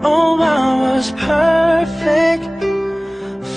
Oh, I was perfect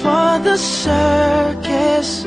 for the circus.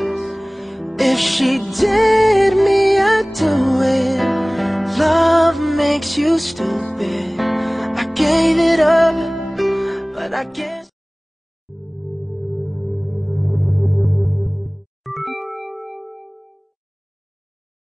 If she did me, I'd do it. Love makes you stupid. I gave it up, but I guess.